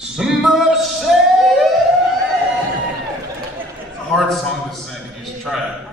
Somebody say. It's a hard song to sing. You should try it.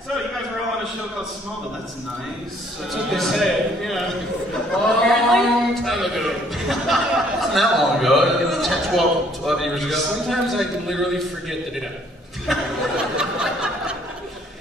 So you guys were all on a show called Smallville. That's nice. That's what they say. Yeah. Long time ago. Wasn't that long ago? 10, 12, 12 years ago. Sometimes I can literally forget that it happened.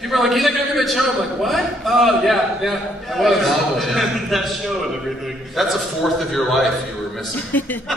People are like, you think I'm in the show? I'm like, what? Oh, yeah, yeah, I was. Yeah. that show and everything. That's a fourth of your life you were missing. Let's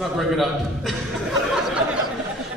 not bring it up.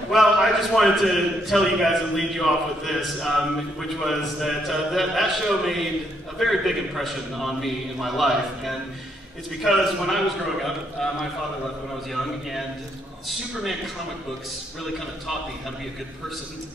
Well, I just wanted to tell you guys and lead you off with this, um, which was that, uh, that that show made a very big impression on me in my life, and it's because when I was growing up, uh, my father left when I was young, and Superman comic books really kind of taught me how to be a good person.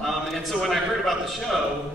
Um, and so when I heard about the show,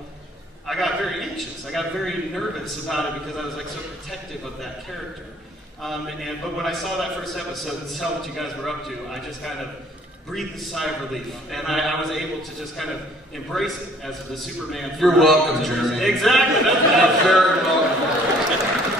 I got very anxious. I got very nervous about it because I was like so protective of that character. Um, and but when I saw that first episode and saw what you guys were up to, I just kind of breathed a sigh of relief, and I, I was able to just kind of embrace it as the Superman. You're welcome, Jeremy. Exactly. That's what Very welcome.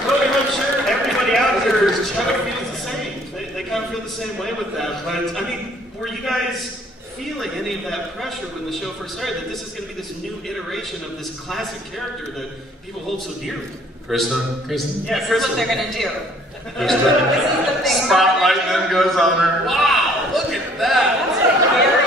well, I'm sure everybody out there kind of feels the same. They, they kind of feel the same way with that. But I mean, were you guys feeling any of that pressure when the show first started? That this is going to be this new iteration of this classic character that people hold so dearly? Kristin? Kristin? Yeah, This is what Kristin. they're gonna do. Kristin? This is the thing. Spotlight then goes on her. Wow, look at that! Very-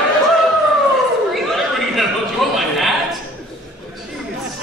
What do you know? Do you want my hat?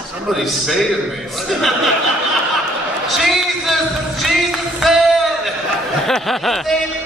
Somebody saving me. Jesus, Jesus said, he said,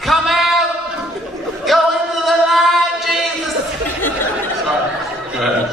come out, go into the light, Jesus. Sorry. Go ahead.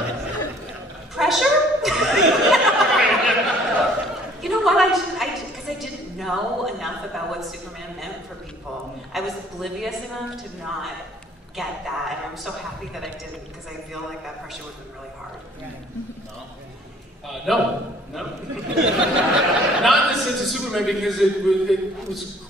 Pressure? you know what? I should, I because I didn't know enough about what Superman meant for people. I was oblivious enough to not get that, and I'm so happy that I didn't because I feel like that pressure would have been really hard. Uh, no. No. Not in the sense of Superman because it it was,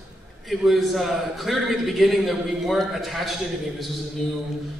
it was uh, clear to me at the beginning that we weren't attached to anything. This was a new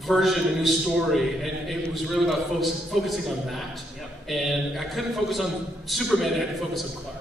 version, a new story, and it was really about fo- focusing on that. Yep. And I couldn't focus on Superman, I had to focus on Clark.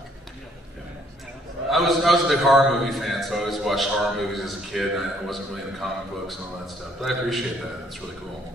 I was I was a big horror movie fan, so I always watched horror movies as a kid. And I wasn't really into comic books and all that stuff, but I appreciate that. It's really cool.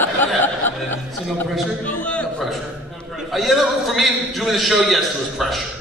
yeah, So no pressure? no pressure. No pressure. Uh, yeah, no, for me, doing the show, yes, there was pressure.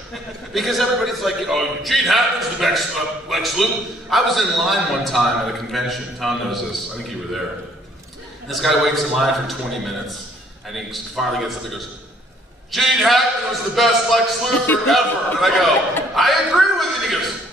Because everybody's like, oh, Gene Hackman's the next uh, Lex Luthor. I was in line one time at a convention. Tom knows this. I think you were there. And this guy waits in line for 20 minutes, and he finally gets up and goes, Gene Hackman was the best Lex Luthor ever. And I go, I agree with you. And he goes,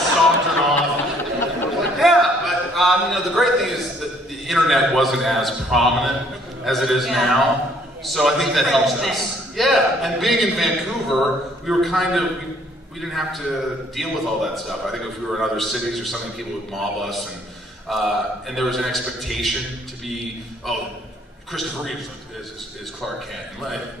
sauntered off. Yeah, but um, you know the great thing is that the internet wasn't as prominent as it is Yeah. now, so I think that helps us. Yeah, and being in Vancouver, we were kind of we, we didn't have to deal with all that stuff. I think if we were in other cities or something, people would mob us, and uh, and there was an expectation to be oh. Christopher Reeve is, is, is Clark Kent, and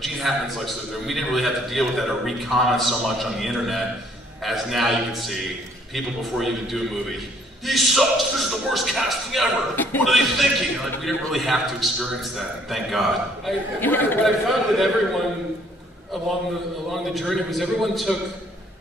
Gene Hackman's Lex Luthor, and we didn't really have to deal with that or read comments so much on the internet as now you can see people before you even do a movie. He sucks. This is the worst casting ever. What are they thinking? Like we didn't really have to experience that. Thank God. I, what, I, what I found with everyone along the, along the journey was everyone took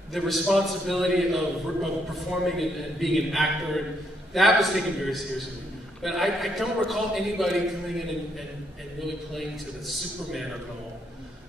the responsibility of, of performing and, and being an actor, and that was taken very seriously. But I, I don't recall anybody coming in and, and, and really playing to the Superman of it all.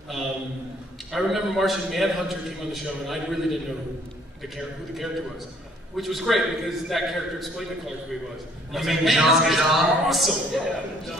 Um, I remember Martian Manhunter came on the show, and I really didn't know who the, char- who the character was. Which was great because that character explained to Clark who he was. And I was You like, mean "Man, John this guy's John?" awesome.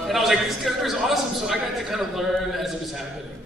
And I was like, this character is awesome. So I got to kind of learn as it was happening.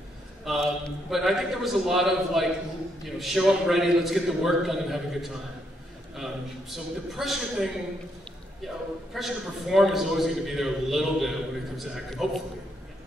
Um, but I think there was a lot of like, you know, show up ready, let's get the work done and have a good time. Um, so the pressure thing, you know, pressure to perform is always going to be there a little bit when it comes to acting, hopefully.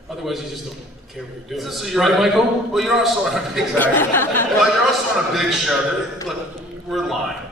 Otherwise, you just don't care what you're doing. So you're right, Michael? Well, you're also on a big exactly. well, you're also on a big show. There, look, we're lying.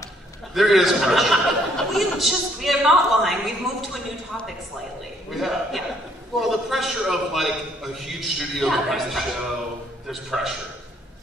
There is pressure. We just, we are not lying. We've moved to a new topic slightly. We have. Yeah. Well, the pressure of like a huge studio Yeah, behind there's the pressure. show, there's pressure.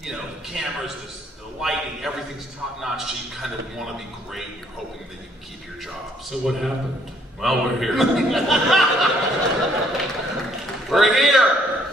You know, the cameras, this, the lighting, everything's top notch. So you kind of want to be great. You're hoping that you can keep your job. So what happened? Well, we're here. we're here.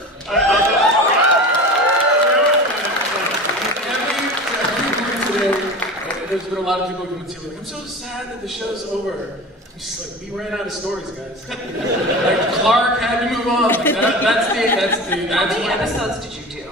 Been a lot of people who come and tell me, like, I'm so sad that the show's over. I'm just like, we ran out of stories, guys. like Clark had to move on. Like, that, that's the that's the How that's many what, episodes did you do?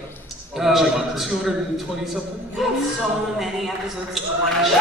uh, 220 something. That's so many episodes of one show.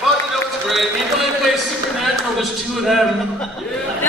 But you know what's great? And by the way, Supernatural, there's two of them. Yeah.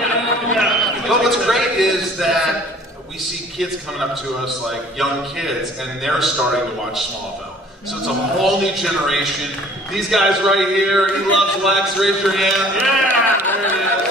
Yeah. But what's great is that we see kids coming up to us, like young kids, and they're starting to watch Smallville. So it's a whole new generation. These guys right here, he loves Lex. Raise your hand. Yeah, there it is.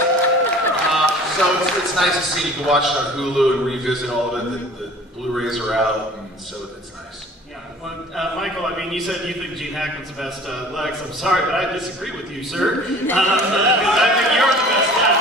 Uh, so it's, it's nice to see. You can watch it on Hulu and revisit all of it. The, the Blu-rays are out, and so it's nice. Yeah, well, uh, Michael, I mean, you said you think Gene Hackman's the best uh, Lex. I'm sorry, but I disagree with you, sir. Um, I think you're the best Lex.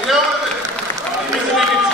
You know, He needs to make a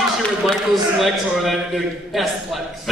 t-shirt with Michael's Lex on it, like, best Lex.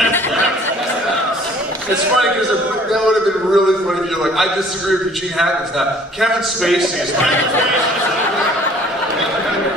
It's funny because that would have been really funny if you're like, I disagree with you, Gene Hackman's not. Kevin Spacey is like,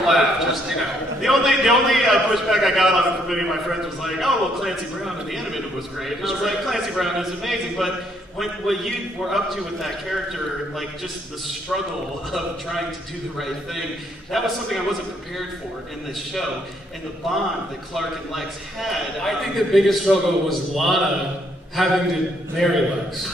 laugh, just, you know. The only the only uh, pushback I got on it from many of my friends was like, oh well, Clancy Brown in the animated was great. And I was like, Clancy Brown is amazing, but what what you were up to with that character, like just the struggle of trying to do the right thing, that was something I wasn't prepared for in this show. And the bond that Clark and Lex had, I think the biggest struggle was Lana having to marry Lex.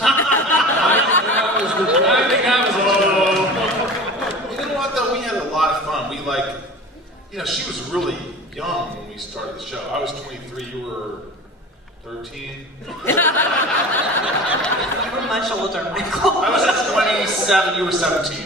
I think that was the, I think that was the You know what though? We had a lot of fun. We like, you know, she was really young when we started the show. I was 23. You were 13. You're much older, Michael. I was 27. You were 17.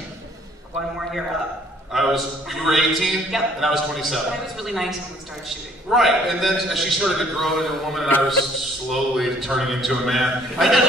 One more year up. I was. You were 18. Yep. And I was But 27. I was really 19 when we started shooting. Right, and then as she started to grow into a woman, and I was slowly turning into a man. I think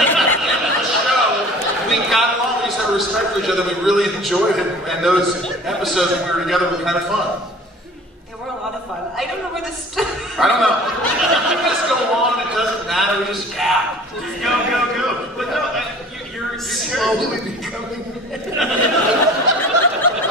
the show, we got along, we used to have respect for each other, we really enjoyed it, and those episodes when we were together were kind of fun. They were a lot of fun. I don't know where this. I don't know. We just go on, it doesn't matter, just yeah. go go go. But no, uh, you, you're you're Slowly becoming.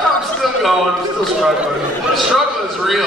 I'm still going, I'm still struggling. The struggle is real.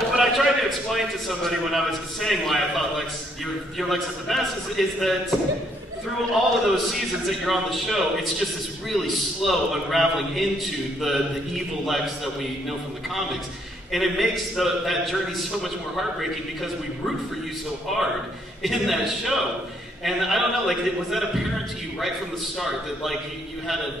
What I tried to explain to somebody when I was saying why I thought Lex, your, your Lex is the best is, is that through all of those seasons that you're on the show, it's just this really slow unraveling into the, the evil Lex that we know from the comics. And it makes the, that journey so much more heartbreaking because we root for you so hard in that show. And I don't know, like, was that apparent to you right from the start that, like, you, you had a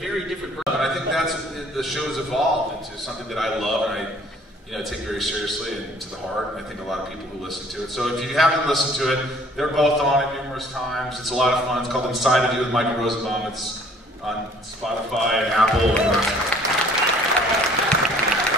very different And I think that's the show's evolved into something that I love and I, you know, take very seriously and to the heart. And I think a lot of people who listen to it. So if you haven't listened to it, they're both on it numerous times. It's a lot of fun. It's called Inside of You with Michael Rosenbaum. It's on Spotify and Apple. And,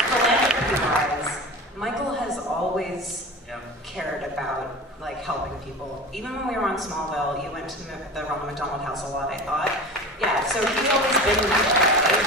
Philanthropy-wise, Michael has always Yeah. cared about like helping people. Even when we were on Smallville, you went to the, the Ronald McDonald House a lot. I thought, yeah. So he's always been that way.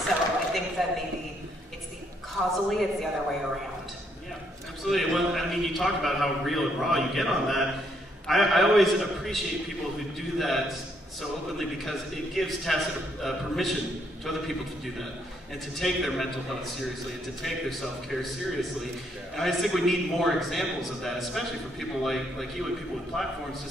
So I think that maybe it's the causally, it's the other way around. Yeah, absolutely. Well, I mean, you talk about how real and raw you get on that. I, I always appreciate people who do that so openly because it gives tacit uh, permission to other people to do that and to take their mental health seriously and to take their self-care seriously. And I just think we need more examples of that, especially for people like, like you and people with platforms to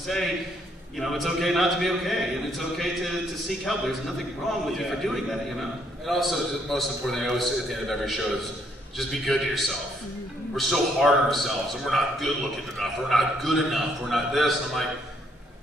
say, you know, it's okay not to be okay, and it's okay to, to seek help. There's nothing wrong with you for doing that, you know. and also, the most important thing I always say at the end of every show is just be good to yourself. Mm-hmm. We're so hard on ourselves and we're not good looking enough. We're not good enough. We're not this. And I'm like,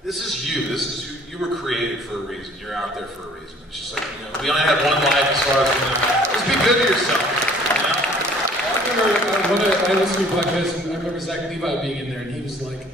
this is you. This is you. You were created for a reason. You're out there for a reason. It's just like, you know, we only have one life as far as we know. Just be good to yourself. You know? I remember uh, when I, I listened to your podcast, and I remember Zach Levi being in there, and he was like,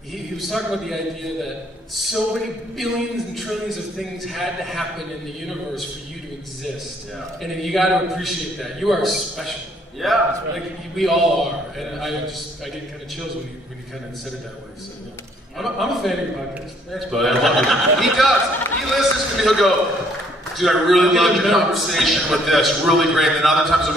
he, he was talking about the idea that so many billions and trillions of things had to happen in the universe for you to exist. Yeah. And then you got to appreciate that. You are special. Yeah. Like we all are, and I just I get kind of chills when you when you kind of said it that way. So yeah. I'm a, I'm a fan of your podcast. Thanks, bud. I love it. He does. He listens to me. He'll go, dude, I really loved your conversation with this. Really great. And then other times he'll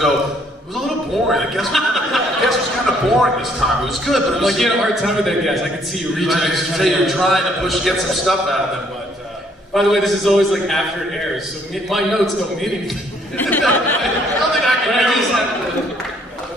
go, it was a little boring. I guess, I guess it was kind of boring this time. It was good, but it was Like you had a hard time with that, guys. I could see you reaching. I out, just trying say to- you're trying to push, get some stuff out of them, but uh, By the way, this is always like after it airs, so my notes don't mean anything. I don't think I But I can just do have to.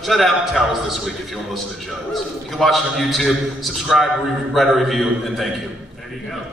Judd Apatow was this week if you want to listen to Judd. You can watch it on YouTube, subscribe, re- write a review, and thank you. There you go.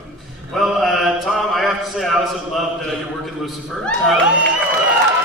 Well, uh, Tom, I have to say I also loved uh, your work in Lucifer. Um,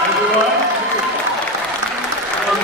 everyone. Um,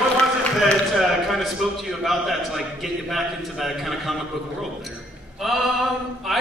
what was it that uh, kind of spoke to you about that to like get you back into that kind of comic book world there? Um, I,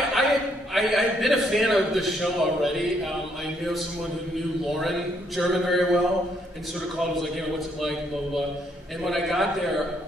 I, I, I've been a fan of the show already. Um, I knew someone who knew Lauren German very well and sort of called and was like, you know, what's it like, blah, blah, blah. And when I got there,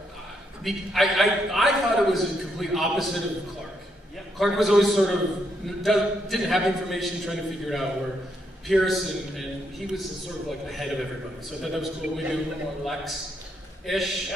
I, I, I thought it was a complete opposite of Clark. Yeah. Clark was always sort of, didn't have information, trying to figure it out, where Pierce and, and he was sort of like ahead of everybody. So I thought that was cool, maybe a little more Lex-ish.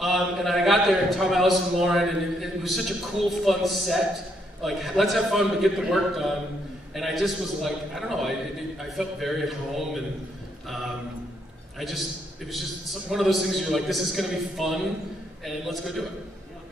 Um, and I got there, and Tom Ellis and Lauren, and it, it was such a cool, fun set. Like, let's have fun, but get the work done. And I just was like, I don't know, I, it, I felt very at home, and um, I just, it was just one of those things you're like, this is going to be fun, and let's go do it.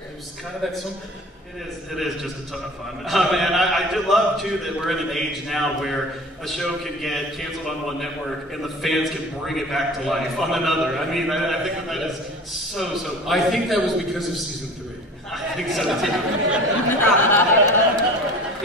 It was kind of that simple. It is. It is just a ton of fun, um, and I, I do love too that we're in an age now where a show can get canceled on one network and the fans can bring it back to life on another. I mean, I, I think that that is so so. Cool. I think that was because of season three. I think so too.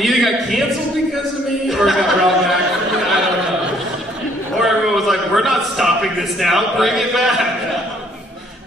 It either got canceled because of me or got brought back. I don't know. Or everyone was like, "We're not stopping this now. Bring it back."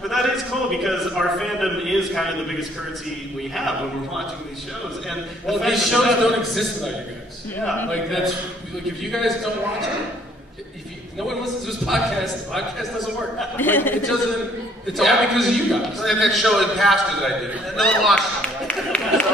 But that is cool because our fandom is kind of the biggest currency we have when we're watching these shows. And Well, fact these shows that- don't exist without you guys. Yeah. Like that's like if you guys don't watch it, if you, no one listens to this podcast, the podcast doesn't work. Like, it doesn't. It's all because of you guys. And that show Impastor that I did, and no one watched it. So,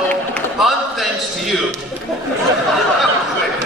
unthanks to you.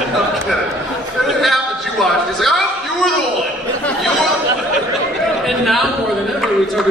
I'm kidding. Everything happens, you watched. It's like, oh, you were the one. You were the one. And now more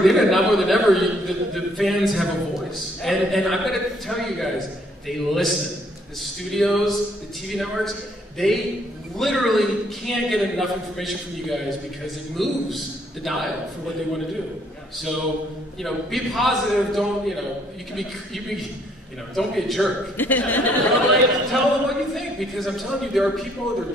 than ever, we talk about the internet. Now more than ever, you, the, the fans have a voice, and and I'm gonna tell you guys, they listen. The studios, the TV networks, they literally can't get enough information from you guys because it moves the dial for what they want to do. So you know, be positive. Don't you know? You can be you be. You know, don't be a jerk. You know, like, tell them what you think because I'm telling you, there are people. Their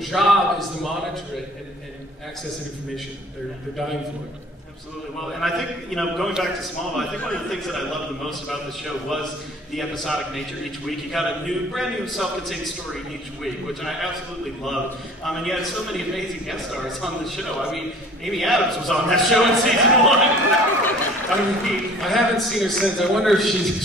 job is to monitor it and, and access that information. They're, they're dying for it. Absolutely. Well, and I think, you know, going back to Smallville, I think one of the things that I loved the most about the show was the episodic nature each week. You got a new, brand new self-contained story each week, which I absolutely loved. Um, and you had so many amazing guest stars on the show. I mean, Amy Adams was on that show in season one. I mean, I haven't seen her since. I wonder if she's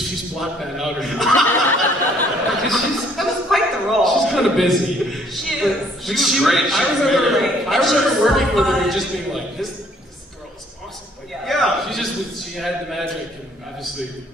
she's blocked that out or not. Because she's That was quite the role. she's kind of busy. She is. She was She- great. She I was remember great. I remember She's working so with her and just being like, this this girl is awesome. Like, Yeah. yeah. She just she had the magic and obviously.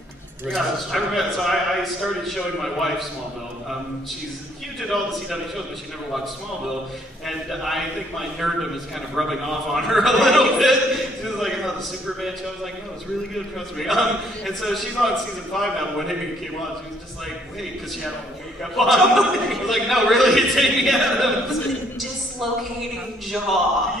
the rest Yeah, I remember. So I, I started showing my wife Smallville. Um, she's huge at all the CW shows, but she never watched Smallville. And I think my nerddom is kind of rubbing off on her a little bit. She was like, "Oh, the Superman show." I was like, "No, it's really good. Trust me." Um, and so she's on season five now. But when Amy came on, she was just like, "Wait," because she had all the makeup on. I was like, "No, really, it's Amy Adams." Dislocating jaw.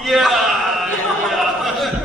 yeah, yeah, And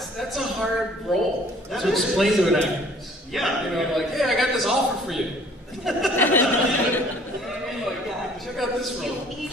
that's that's a hard role That to is. explain to an actress. yeah. You know, like, hey, I got this offer for you. Yeah. Check out this role. eat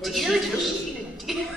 But deer? she- Did she eat a deer?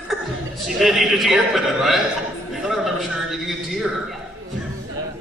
She did eat a deer. Opening, right? I thought I remember she was eating a deer.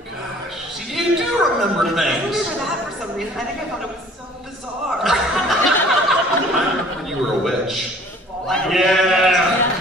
Gosh. See, you do remember things. I things. remember that for some reason. I think I thought it was so bizarre. I remember when you were a witch. Yeah.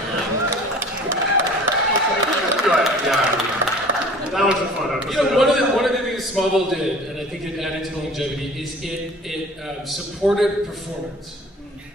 Right, yeah. That was a fun episode. You know, one of the one of the things Smallville did, and I think it added to the longevity, is it it um, supported performance.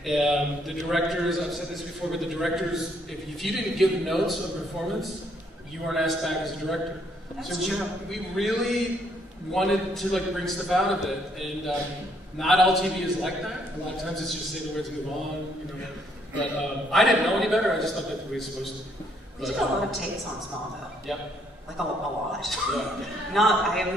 Um, the directors, I've said this before, but the directors, if, if you didn't give notes on performance, you weren't asked back as a director. That's so true. We, we really wanted to like bring stuff out of it, and um, not all TV is like that. A lot of times it's just say the words and move on, you know. But um, I didn't know any better. I just thought that the way it's supposed to. be. We did a lot of takes on Smallville. Yeah. Like a, a lot. Yeah. Not, I have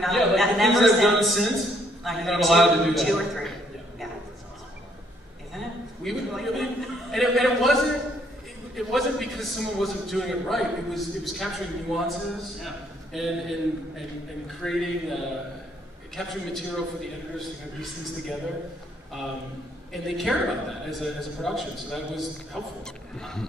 not, Yeah, like the never things I've done since. since, Like you're not two- allowed to do that. Two or three. Yeah. Yeah. Isn't it? We would, Like I mean, and it, and it wasn't, it, it wasn't because someone wasn't doing it right. It was, it was capturing nuances Yeah. and, and, and, and creating, uh, capturing material for the editors to kind of piece things together. Um, and they cared about that as a, as a production, so that was helpful.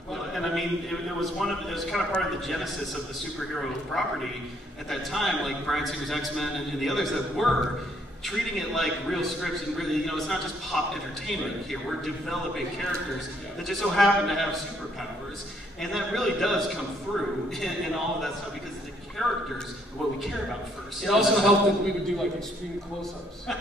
Well, and I mean, it, it was one of it was kind of part of the genesis of the superhero property at that time, like Bryan Singer's X Men and, and the others that were treating it like real scripts and really, you know, it's not just pop entertainment here. We're developing characters that just so happen to have superpowers, and that really does come through in, in all of that stuff because characters are what we care about first. It also helped that we would do like extreme close-ups. I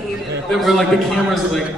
hated That were like the cameras are like,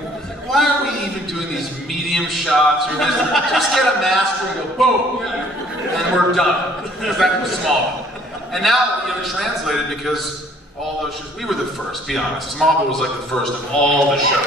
Why are we even doing these medium shots or this? Just get a master and go boom, and we're done. Because that was small. And now you know translated because all those shows. We were the first. Be honest. Smallville was like the first of all the shows.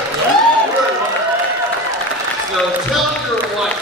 So tell your wife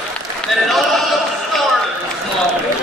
that it all started with Smallville.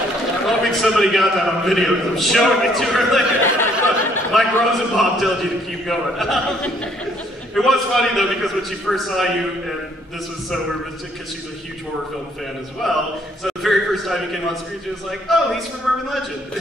I'm hoping somebody got that on video because I'm showing it to her later. Mike Rosenbaum tells you to keep going. it was funny though because when she first saw you, and this was so weird because she's a huge horror film fan as well. So the very first time he came on screen, she was like, "Oh, he's from Urban Legend."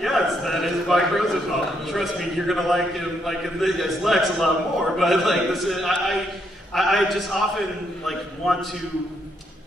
yes, that is Mike Rosenbaum. Trust me, you're gonna like him like in the, as Lex a lot more. But like this is I I, I just often like want to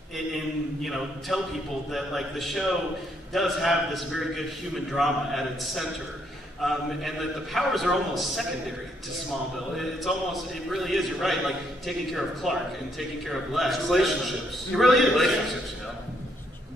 in, in you know tell people that like the show does have this very good human drama at its center um, and that the powers are almost secondary to Smallville. It- It's almost, it really is. You're right. Like taking care of Clark and taking care of Lex. It's relationships. It really is. relationships. You know.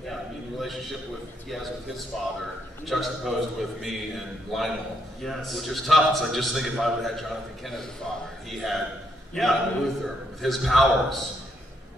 Yeah, I mean, the relationship with he has with his father, juxtaposed with me and Lionel. Yes. Which is tough. It's like just think if I would have had Jonathan Kent as a father, he had Yeah. Martin Luther with his powers.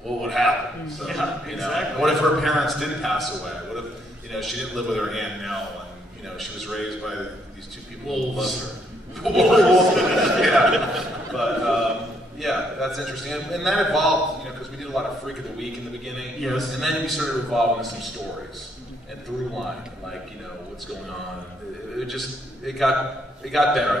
What would happen? So, Yeah, you know, exactly. what if her parents did pass away? What if you know she didn't live with her aunt Nell, and you know she was raised by these two people who Wolves. loved her. Wolves. yeah, but um, yeah, that's interesting, and, and that evolved, you know, because we did a lot of Freak of the Week in the beginning. Yes. and then we started to evolve into some stories and through line, like you know what's going on. It, it just it got it got better. I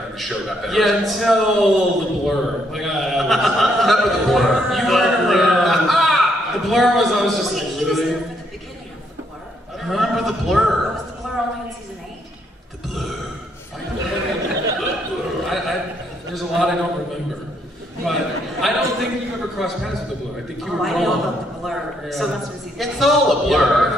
think the show got better. yeah, as well. until the blur. Like, I, Remember the blur? you were around. Ah! The blur was, I was just Wait, like, he was there really? for the beginning of the blur. I Remember the Or blur? was the blur only in season eight? The blur. I, I, there's a lot I don't remember. But I don't think you ever crossed paths with the blur. I think you Oh, were I wrong. know about the blur. So Yeah. that's been season It's eight. all a blur.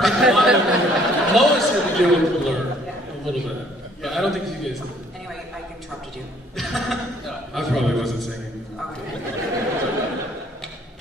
Lois had to do with the blur a little bit. But I don't think you guys did. Anyway, I interrupted you. I probably wasn't singing.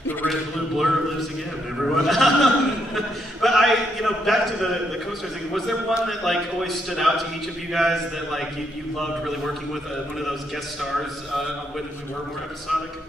The red blue blur lives again, everyone. but I, you know, back to the, the co-stars thing. Was there one that like always stood out to each of you guys that like you, you loved really working with uh, one of those guest stars uh, when we were more episodic?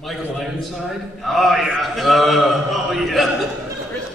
Michael Ironside. Oh yeah. Uh, oh yeah.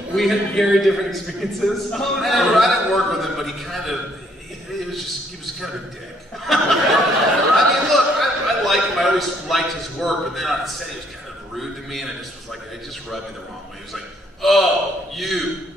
We had very different experiences. Oh I never, I didn't work with him, but he kind of, he, it was just, he was kind of a dick. I mean, look, I, I like him. I always liked his work, but then on set, he was kind of rude to me, and it just was like, it just rubbed me the wrong way. He was like, "Oh, you,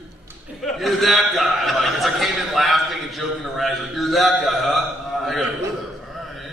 you're that guy." Like, as I came in laughing and joking around, he's like, "You're that guy, huh?" I go, "Ugh, all right."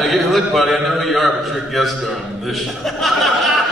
Like, "Hey, look, buddy, I know who you are, but you're a guest star on this show.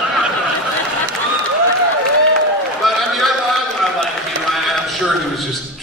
But I mean, I, I, I like him. I, I'm sure he was just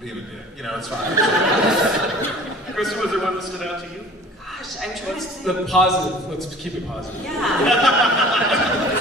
being a dick. You know, it's fine. Kristin, was there one that stood out to you? Gosh, I'm trying to think. The positive. Let's keep it positive. Yeah.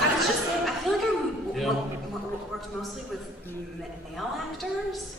I was just saying, I feel like I w- Yeah. w- w- worked mostly with male actors.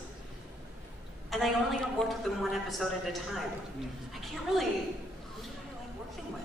And I only worked with them one episode at a time. Mm. I can't really. Who did I like working with?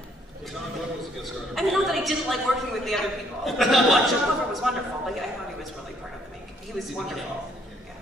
John Glenn was a guest star. I mean, not that I didn't like working with the other people. John Glover was wonderful, but I thought he was really part of the making. He was wonderful. Yeah.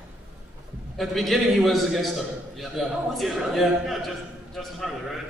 At the beginning, he was a guest star. Yeah. Oh, was he really? Yeah. Yeah, just, Justin Hartley, right?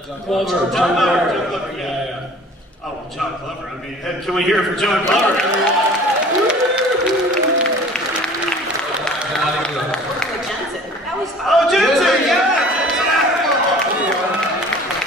John Glover. John John Glover. John Glover, Yeah, yeah. Oh, well, John Glover. I mean, can we hear it John Glover? With Jensen. That was. Oh, Jensen, yeah!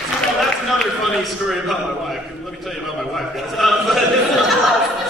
See, now that's another funny story about my wife. Let me tell you about my wife, guys. Um,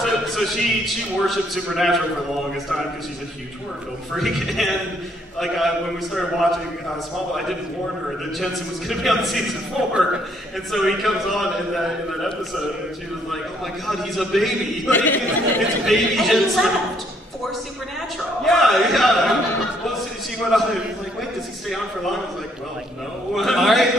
so, so she she worshipped Supernatural for the longest time because she's a huge horror film freak. And like uh, when we started watching uh, Smallville, I didn't warn her that Jensen was going to be on season four. And so he comes on in that in that episode, and she was like, "Oh my God, he's a baby! Like, it's baby And he Jensen." left for Supernatural. Yeah, yeah. Well, she, she went on and was like, wait, does he stay on for long? I was like, well, no. I,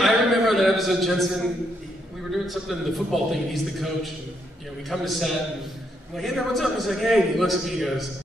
I remember that episode, Jensen, we were doing something, the football thing, he's the coach. And, you know, we come to set and I'm like, hey man, what's up? He's like, hey, he looks at me, he goes,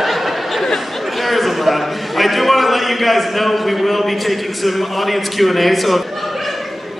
There is a laugh. I do want to let you guys know we will be taking some audience Q&A, so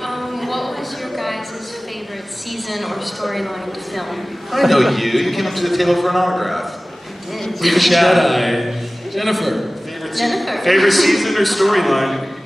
Um, what was your guys' favorite season or storyline to film? I know you. You came up to the table for an autograph. Jedi. Jennifer. favorite, Jennifer. favorite season or storyline?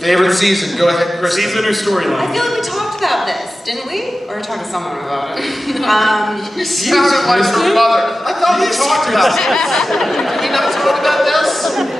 Favorite season? Go ahead, Chris. Season or storyline? I feel like we talked about this, didn't we? Or talked to someone about it. Um, You sounded like her mother. I thought we talked about this. Did we not talk about this?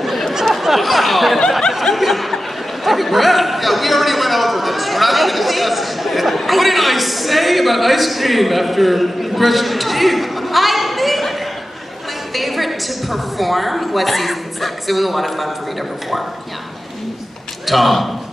Take a breath. Yeah, we already went over this. We're not going to discuss it. What did I say about ice cream after you brush your teeth? I think my favorite to perform was season six. It was a lot of fun for me to perform. Yeah. Tom.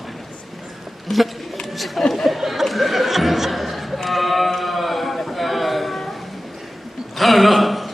Uh, uh, I don't know.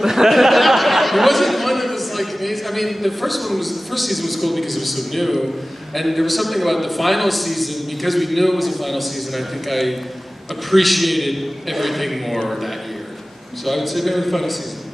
there wasn't one that was like amazing. I mean, the first one was the first season was cool because it was so new, and there was something about the final season because we knew it was a final season. I think I appreciated everything more that year. So I would say maybe the final season.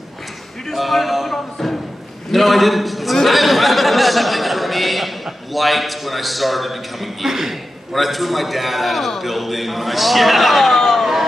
You just wanted to put on the film. Um, no, I didn't. I something for me liked when I started becoming evil. When I threw my dad out of the building, when I oh. saw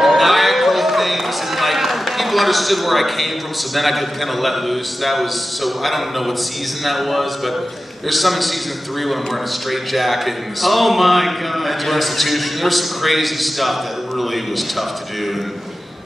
maniacal things, and like people understood where I came from, so then I could kind of let loose. That was so. I don't know what season that was, but there's some in season three when I'm wearing a straight jacket and this Oh my mental god. institution. There was some crazy stuff that really was tough to do, and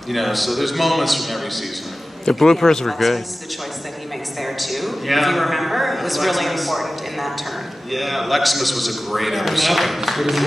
you know. So there's moments from every season. The bloopers were good. That's the choice that he makes there too. Yeah. If you remember, it was really important in that turn. Yeah, Lexmas was a great episode. What is it?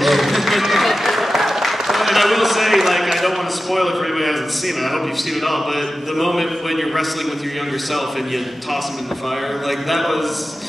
And I will say, like, I don't want to spoil it for anybody who hasn't seen it. I hope you've seen it all. But the moment when you're wrestling with your younger self and you toss him in the fire, like that was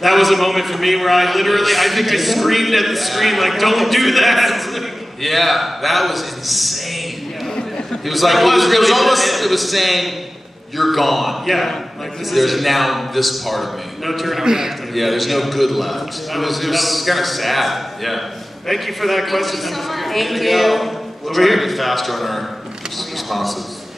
that was a moment for me where I literally, I think I screamed at the screen, like, "Don't do that!" Yeah, that was insane. It was like it was, it was almost it was saying you're gone. yeah, like this There's is now this part of me. no turning back. Yeah, there's no good left. It was, it was- kind of sad. Yeah. Thank you for that question. Thank you so. Thank you. We'll try to be faster on our responses.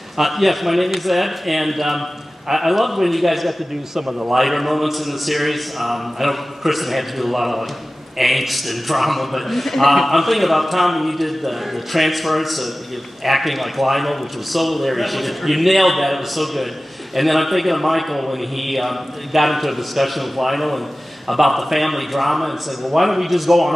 Uh, yes, my name is Ed, and um, I, I love when you guys got to do some of the lighter moments in the series. Um, I know Kristin had to do a lot of like angst and drama, but uh, I'm thinking about Tom when you did the, the transference of you acting like Lionel, which was so hilarious. You, did- you nailed that; it was so good. And then I'm thinking of Michael when he um, got into a discussion with Lionel and about the family drama and said, "Well, why don't we just go on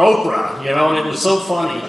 Oprah?" You know, and it was so funny.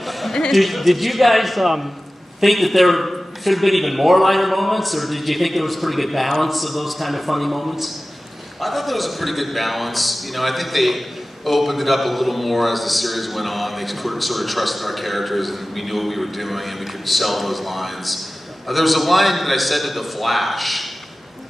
did, did you guys um, think that there should have been even more lighter moments, or did you think there was pretty good balance of those kind of funny moments? I thought there was a pretty good balance. You know, I think they opened it up a little more as the series went on. They sort of sort of trusted our characters, and we knew what we were doing, and we could sell those lines. Uh, there was a line that I said to the Flash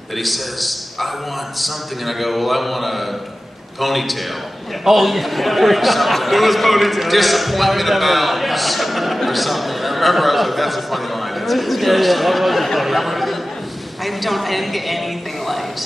that he says, "I want something," and I go, "Well, I want a ponytail." Oh yeah. It was ponytail. Disappointment abounds, or something. I remember I was like, "That's a funny line." That's yeah, yeah, that was funny. I don't. I didn't get anything light.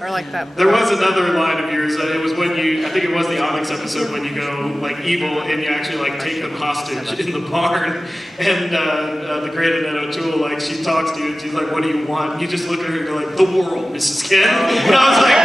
Or like that. There was another line of yours. Uh, it was when you, I think it was the Onyx episode when you go like evil and you actually like take them hostage in the barn. And uh, uh, the great Annette O'Toole, like she talks to you and she's like, "What do you want?" And you just look at her and go like, "The world, Mrs. Ken." And I was like,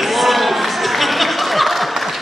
"The world."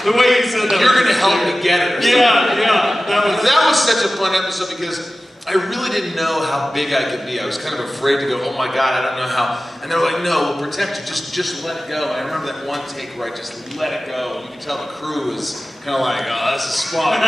the way you said that." You're gonna help me get it. Yeah, yeah. That was. That was such a fun episode because I really didn't know how big I could be. I was kind of afraid to go, oh my god, I don't know how. And they're like, no, we'll protect you. Just just let it go. And I remember that one take where I just let it go. And you could tell the crew was kind of like, oh, this is fun.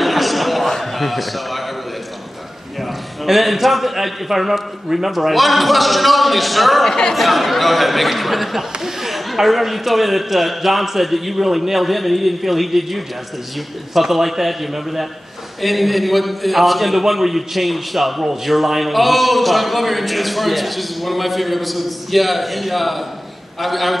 this is. Uh, so I, I really had fun with that. Yeah. And then and Tom, if I remember, remember I, One question only, sir. No, go ahead, make it quick. I remember you told me that uh, John said that you really nailed him, and he didn't feel he did you justice. You something like that. Do you remember that? And, and what? Uh, and the one where you changed uh, roles, your line. and Oh, John Glover in Transference, Yeah. which is one of my favorite episodes. Yeah, he, uh, I, would- I would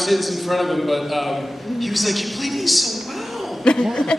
say this in front of him, but um, he was like, "You played me so well.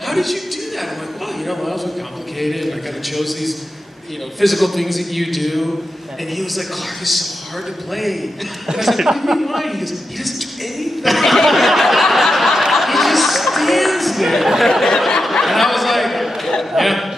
How did you do that?" I'm like, "Well, you know, well, it was complicated. and I kind of chose these, you know, physical things that you do." And he was like, "Clark is so hard to play." And I was like, "What do you mean why?" He goes, "He doesn't do anything. he just stands there." And I was like, yeah,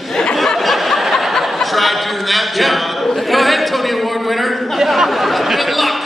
Try doing that, John. yeah. Go ahead, Tony Award winner. Good luck.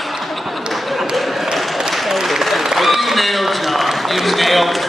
But you nailed John. You nailed it.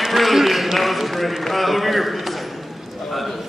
You really did. That was great. Uh, over here, please.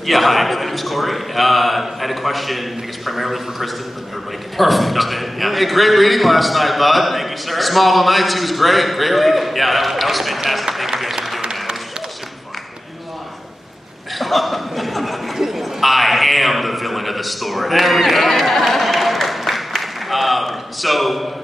Yeah, hi, my name's Corey. Uh, I had a question, I guess primarily for Kristin, but everybody can Perfect. jump in. Yeah, Hey, great reading last night, bud. Thank you, sir. Smallville Nights, he was great. Great reading. yeah, that, that was fantastic. Thank you guys for doing that. That was super fun. I am the villain of the story. There we go. Um, so,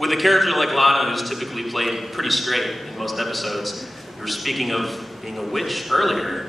with a character like Lana, who's typically played pretty straight in most episodes, you were speaking of being a witch earlier.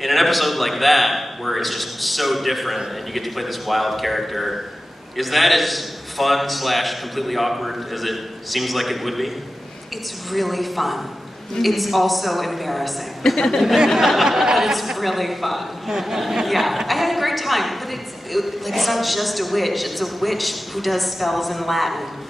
In an episode like that, where it's just so different and you get to play this wild character, is that as fun slash completely awkward as it seems like it would be? It's really fun. It's also embarrassing. but it's really fun. Yeah, I had a great time. But it's it, like it's not just a witch. It's a witch who does spells in Latin.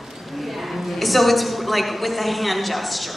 So it's like with a hand gesture.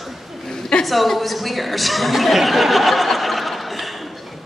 So it was weird.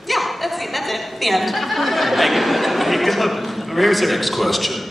yeah, that's it. That's it. The end. Hey, good. Over here, sir. Next question.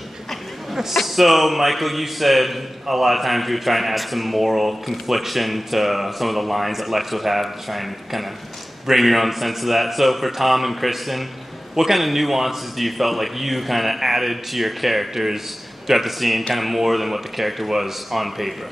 So, Michael, you said a lot of times you would try and add some moral confliction to some of the lines that Lex would have to try and kind of bring your own sense of that. So, for Tom and Kristin, what kind of nuances do you felt like you kind of added to your characters throughout the scene, kind of more than what the character was on paper?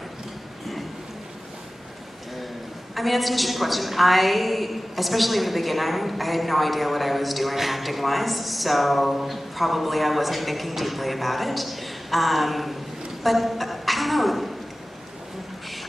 I mean, it's an interesting question. I, especially in the beginning, I had no idea what I was doing acting wise, so probably I wasn't thinking deeply about it. Um, but uh, I don't know.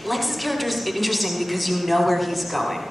Lex's character is interesting because you know where he's going.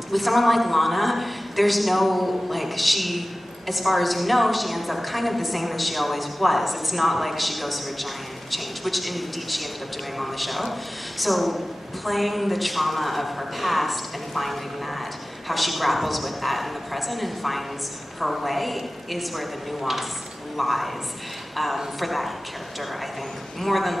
With someone like Lana, there's no, like, she, as far as you know, she ends up kind of the same as she always was. It's not like she goes through a giant change, which indeed she ended up doing on the show. So playing the trauma of her past and finding that, how she grapples with that in the present and finds her way is where the nuance lies um, for that character, I think. More than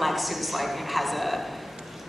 Lex, who's like, has a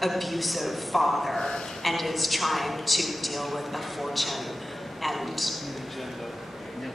abusive father and is trying to deal with a fortune and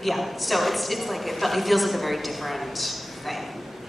yeah, so it's, it's like, it, fe- it feels like a very different thing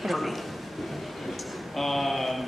for me. Um,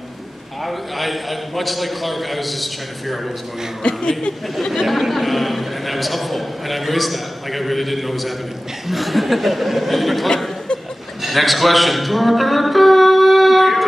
I, I, much like Clark, I was just trying to figure out what was going on around me. um, and that was helpful. And I embraced that. Like I really didn't know what was happening. And Clark. Next question. We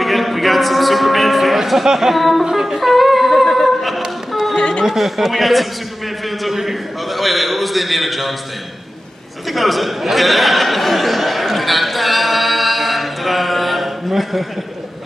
got, we got some Superman fans. oh, we got some Superman fans over here. Oh, that- wait, wait, what was the Indiana Jones theme? I think that was it. Da-da. Ta-da. I know, but I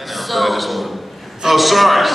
just wanted- Oh, sorry.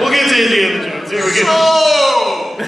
We'll get to Indiana Jones. Here we go. Oh! So,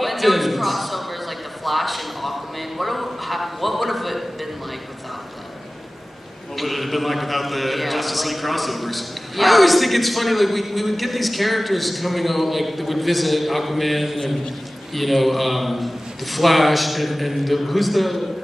when those crossovers like the Flash and Aquaman, what, do- how, what would have it been like without them? What it have been like without the Yeah. Justice League crossovers? I always think it's funny, like, we, we would get these characters coming out, like, that would visit Aquaman and, you know, um, the Flash, and, and the, who's the,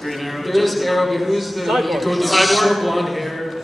Green Arrow. there is Arrow, but who's the, Cyborg. the, the Cyborg. short blonde hair,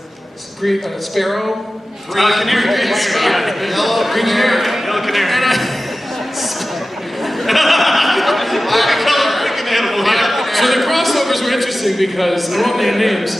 Green, uh, Sparrow? Uh, Canary. Green Canary. Yellow, Green hair. Yellow Canary. Pick an animal here. So the crossovers were interesting because I won't name names,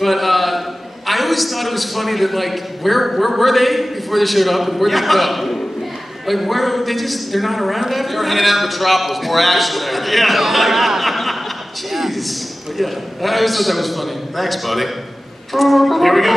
but uh, I always thought it was funny that like where where were they before they showed up and where'd they go? Like where they just they're not around They after were that? hanging out in Metropolis, more action there. Yeah. Jeez. But yeah, I always thought that was funny. Thanks, buddy. Here we go.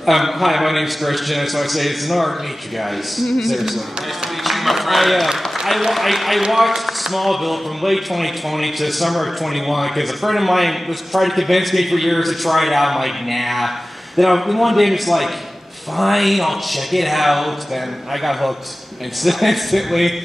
Um, hi, my name's Christian, so I say it's an honor to meet you guys. Seriously. Nice to meet you, my I, uh, I, I, I watched Smallville from late 2020 to summer of 21 because a friend of mine was trying to convince me for years to try it out. I'm like, nah. Then, I, then one day I'm like, fine, I'll check it out. Then I got hooked inst- instantly.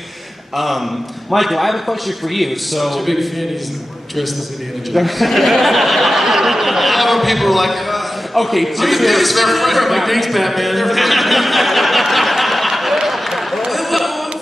Um, Michael, I have a question for you. So, Such a So, big fan. He's dressed as Indiana Jones. I love people are like, uh, okay, to be fair, it's their friend. I'm like, thanks, Batman.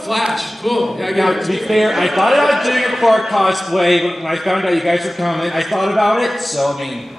Flash, cool. Yeah, I got to be it. fair, I thought about doing a Clark cosplay, but when I found out you guys were coming, I thought about it. So, I mean,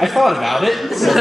I thought about it. So.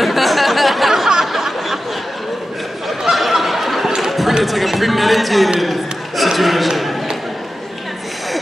it's like a premeditated situation.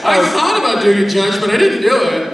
I thought about doing a judge, but I didn't do it.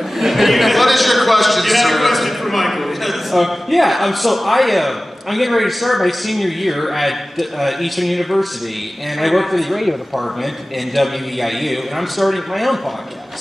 What is your question, You had a question for Michael. Yes. Uh, yeah, um, so I, uh, I'm getting ready to start my senior year at uh, Eastern University, and I work for the radio department in WEIU, and I'm starting my own podcast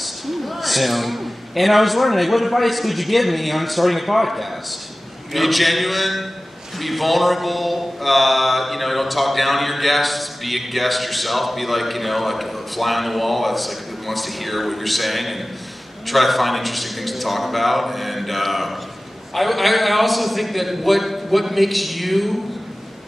soon. And I was wondering, like, what advice could you give me on starting a podcast? Be genuine. Be vulnerable. Uh, you know, don't talk down to your guests. Be a guest yourself. Be like, you know, like a fly on the wall. That's like who wants to hear what you're saying and try to find interesting things to talk about. And uh, I, I, also think that what what makes you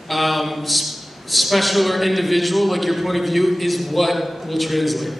um, special or individual, like your point of view, is what will translate.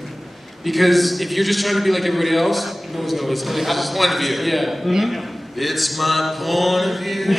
Because if you're just trying to be like everybody else, no one's gonna listen. Point of view. yeah. It's my point of view.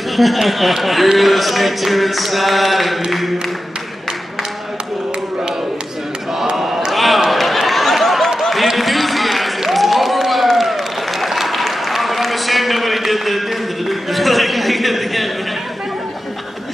You're listening to inside of you. Wow. The enthusiasm is overwhelming. Oh, but I'm ashamed nobody did the like at the end.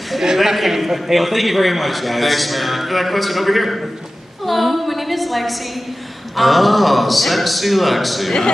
Thank you. Hey, well, thank you very much, guys. Thanks, man. That question over here. Hello, my name is Lexi. Um, Oh, sexy Lexi. well,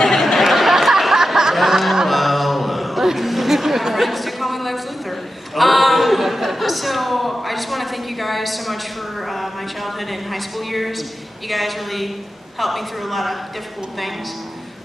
well, well. friends do call me Lex Luthor. Um, so I just want to thank you guys so much for uh, my childhood and high school years. You guys really helped me through a lot of difficult things.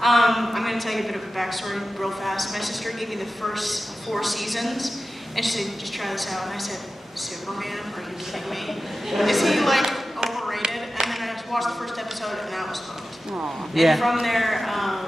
Um, I'm going to tell you a bit of a backstory real fast. My sister gave me the first four seasons, and she said, just try this out. And I said, Superman? Are you kidding me? Is he like overrated? And then I watched the first episode, and I was hooked. And Yeah. from there, um,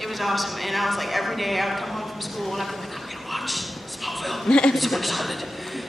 it was awesome. And I was like, every day I would come home from school and I'd be like, I'm gonna watch Smallville. I'm so excited.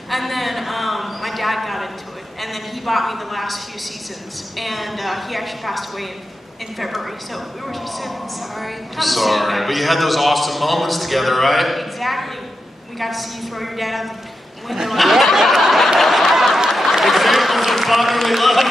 And then um, my dad got into it, and then he bought me the last few seasons. And uh, he actually passed away in, in February, so we were just super sorry. I'm Come sorry, you but you had those awesome moments together, right? Exactly. We got to see you throw your dad out the window. Examples of fatherly love.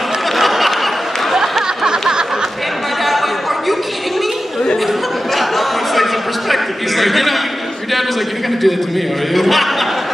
and my dad went, Are you kidding me? Puts things in perspective. He's like, you're not, your dad was like, you're gonna do that to me, are you?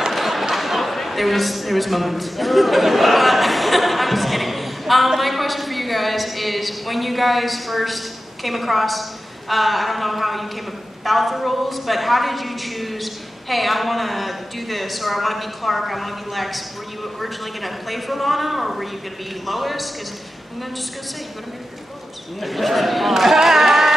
There was there was moments. I'm just kidding. Um, my question for you guys is: When you guys first came across, uh, I don't know how you came about the roles, but how did you choose? Hey, I want to do this, or I want to be Clark, I want to be Lex. Were you originally going to play for Lana, or were you going to be Lois? Because I'm not just going to say you got to make your roles. So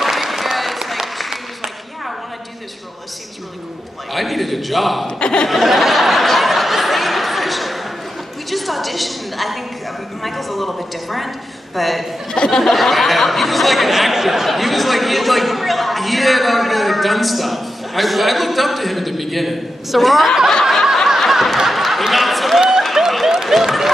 what made you guys like choose? Like, yeah, I want to do this role. This seems really cool. Like, I needed a job. We just auditioned. I think um, Michael's a little bit different, but He was like an actor. He was like, he had like, he had uh, done stuff. I, I looked up to him at the beginning. So we're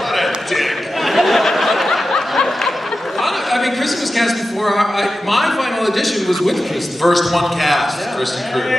What a dick. I mean, Kristin was cast before. I, I, my final audition was with Kristin. First one cast, Kristin Kreuk.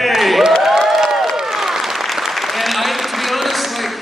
And I, to be honest, like,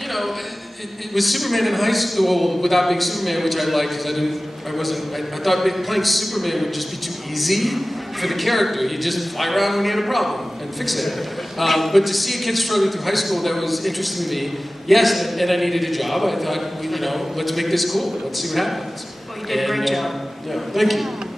you know, it, it was Superman in high school without being Superman, which I liked because I didn't, I wasn't, I, I thought playing Superman would just be too easy for the character. He'd just fly around when he had a problem and fix it. Um, but to see a kid struggling through high school, that was interesting to me. Yes, and, and I needed a job. I thought, you know, let's make this cool. Let's see what happens. well, you did a And, great uh, job. yeah, thank you.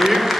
Why don't,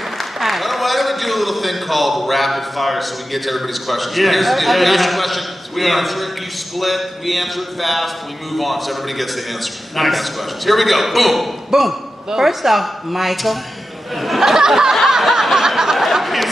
why don't we do a little thing called rapid fire so we can get to everybody's questions? Yeah. Here's the deal. Yeah, We ask a question, we answer it, you split, we answer it fast, we move on so everybody gets the answer. Nice. Ask questions. Here we go. Boom. boom. First off, Michael.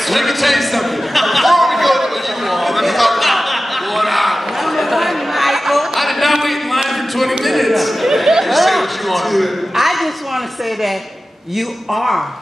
Let me tell you something. Before we go to what you want, let's talk about what I Number one, Michael. I did not wait in line for 20 minutes. You say what you want. I just want to say that you are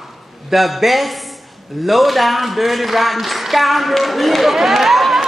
the best low down, dirty, rotten scoundrel we ever had.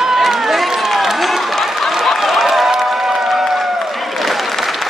Lex Luthor.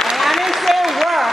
And I didn't say were,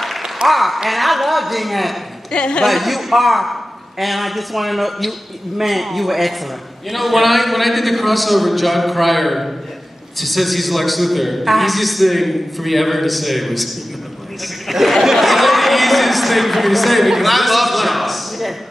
are, and I love Gene Hackman, but you are, and I just want to know, you, man, you were excellent. You know, when I when I did the crossover, Jon Cryer t- says he's Lex Luthor. The Ah. easiest thing for me ever to say was. it's like the easiest thing for me to say because I love. Lex.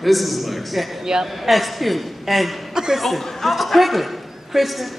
This is Lex. Yeah. Excuse me. And Kristin, oh. quickly, Kristin,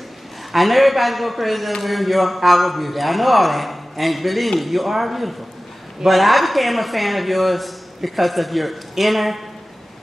I know everybody go crazy over your our beauty. I know all that. And believe me, you are beautiful. But I became a fan of yours because of your inner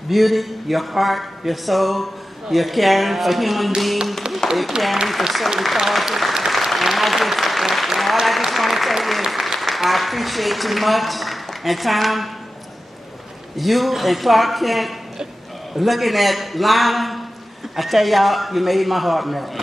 beauty, your heart, your soul, your caring for human beings, your caring for certain causes. And I just, and all I just want to tell you is I appreciate you much. And Tom, you and Clark Kent looking at Lana, I tell y'all, you made my heart melt.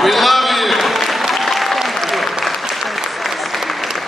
We love you.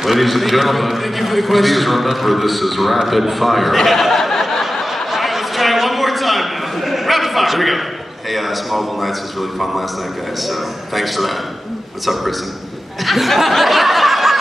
Ladies and gentlemen, Thank you for the question. please remember this is rapid fire. All right, let's try it one more time. Rapid fire. Here we go. Hey, uh, Smallville Nights was really fun last night, guys, so thanks for that. What's up, Kristin?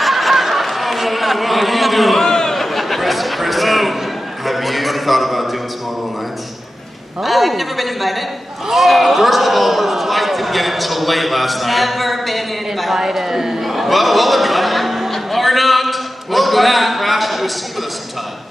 How you doing? Chris, Kristin, have you thought about doing Smallville Nights? I've never oh. been invited. Oh! First of all, her flight didn't get until late last night. Never been invited. Well, we'll invite Or not. We'll Look at that. crash into a scene with us sometime.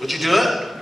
Would you do it?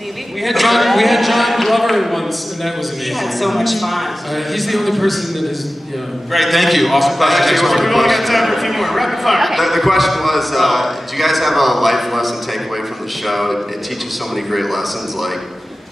Maybe. We had John. We had John Glover once, and that was amazing. had so much fun. Uh, he's the only person that is. Yeah. Great, thank you. Awesome question. Actually, Next one. We've only got time for a few more. Rapid fire. The, the question was, uh, do you guys have a life lesson takeaway from the show? It, it teaches so many great lessons, like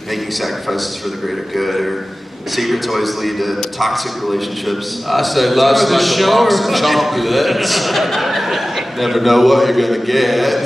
making sacrifices for the greater good, or secrets always lead to toxic relationships. I say life's the like a show box or- of chocolates. Never know what you're gonna get.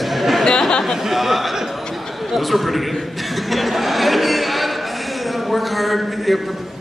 Those were pretty good. Work hard.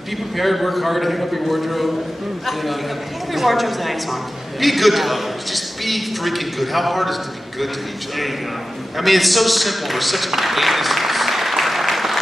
Be prepared. Work hard. Hang up your wardrobe. You know, Every wardrobe's a nice one. Be good to others. Just be freaking good. How hard is it to be good to each other? There you go. I mean, it's so simple. We're such a penis.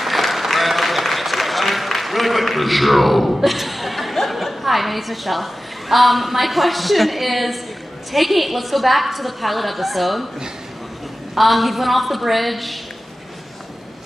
Yeah, Brad, okay, next question. Really quick. Michelle. Hi, my name's Michelle. Um, my question is, taking, let's go back to the pilot episode. Um, you went off the bridge.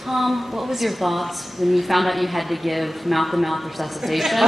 Tom, what was your thoughts when you found out you had to give mouth-to-mouth resuscitation?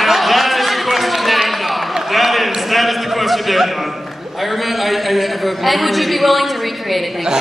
Now that is the question, Dan Don. That is, that is the question, Dan Don. I remember. I, I have a. and would you be willing to recreate it? Thank you. I,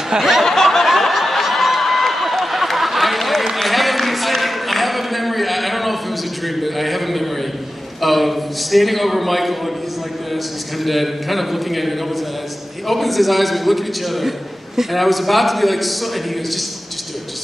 I, I, have a, I have a memory, I, I don't know if it was a dream, but I have a memory of standing over Michael and he's like this, he's kind of dead, and kind of looking at him and opens his eyes. He opens his eyes, and we look at each other, and I was about to be like, so, and he was just,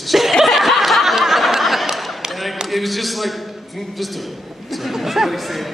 just do it, just, just. and I, it was just like, "Mm, just do it. So, that's what he said.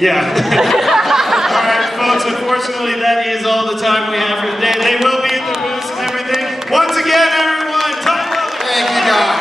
Yeah. all right, folks, unfortunately, that is all the time we have for today. They will be at the booths and everything. Once again, everyone, Tom Welling. Thank you, guys.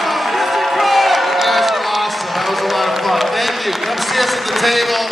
You guys are awesome. That was a lot of fun. Thank you. Come see us at the table.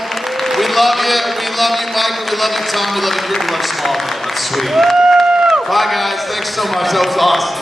We love you. We love you, Michael. We love you, Tom. We love you, Chris. We love Smallville. That's sweet. Bye, guys. Thanks so much. That was awesome.